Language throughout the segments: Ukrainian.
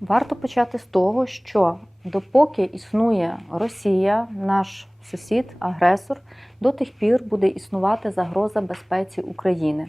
Варто почати з того, що допоки існує Росія, наш сусід, агресор, до тих пір буде існувати загроза безпеці України,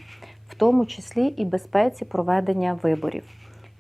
в тому числі і безпеці проведення виборів.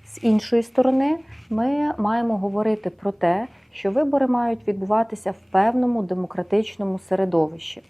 З іншої сторони, ми маємо говорити про те, що вибори мають відбуватися в певному демократичному середовищі.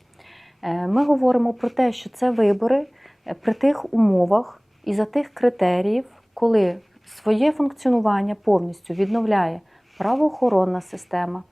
Е, Ми говоримо про те, що це вибори е, при тих умовах і за тих критеріїв, коли своє функціонування повністю відновляє правоохоронна система,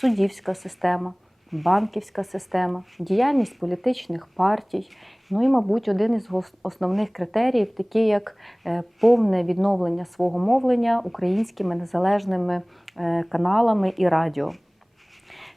суддівська система, банківська система, діяльність політичних партій. Ну і, мабуть, один із основних критеріїв, такий як е, повне відновлення свого мовлення українськими незалежними е, каналами і радіо.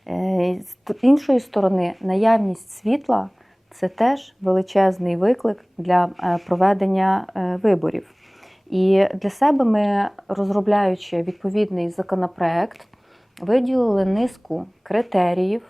Е, З іншої сторони, наявність світла це теж величезний виклик для проведення виборів. І для себе ми, розробляючи відповідний законопроект, виділили низку критеріїв.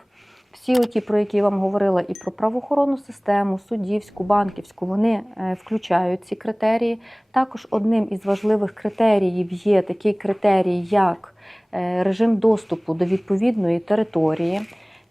Всі оті, про які я вам говорила, і про правоохоронну систему, суддівську, банківську, вони е, включають ці критерії. Також одним із важливих критеріїв є такий критерій, як е, режим доступу до відповідної території.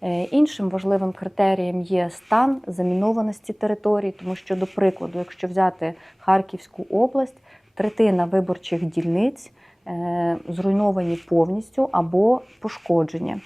Е, Іншим важливим критерієм є стан замінованості території, тому що, до прикладу, якщо взяти Харківську область, третина виборчих дільниць е, зруйновані повністю або пошкоджені.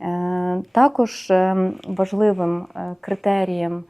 Е, Також е, важливим критерієм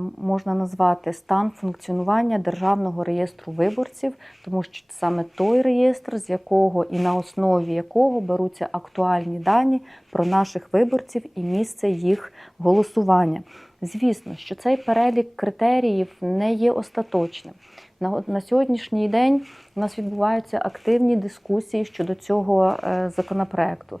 можна назвати стан функціонування Державного реєстру виборців, тому що саме той реєстр, з якого і на основі якого беруться актуальні дані про наших виборців і місце їх голосування. Звісно, що цей перелік критеріїв не є остаточним. На, на сьогоднішній день у нас відбуваються активні дискусії щодо цього е, законопроекту.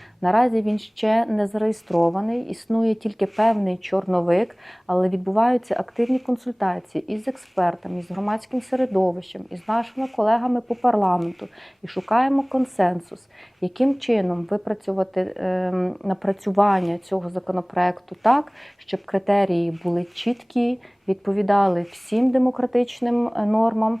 Наразі він ще не зареєстрований, існує тільки певний чорновик, але відбуваються активні консультації із експертами, із громадським середовищем, із нашими колегами по парламенту і шукаємо консенсус, яким чином випрацювати е, напрацювання цього законопроекту так, щоб критерії були чіткі, відповідали всім демократичним е, нормам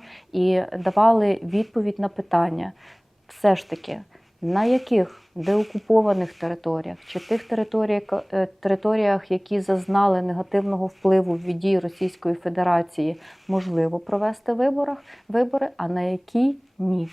і давали відповідь на питання, все ж таки, на яких деокупованих територіях чи тих територіях, е, територіях, які зазнали негативного впливу від дій Російської Федерації, можливо провести вибори, а на які ні.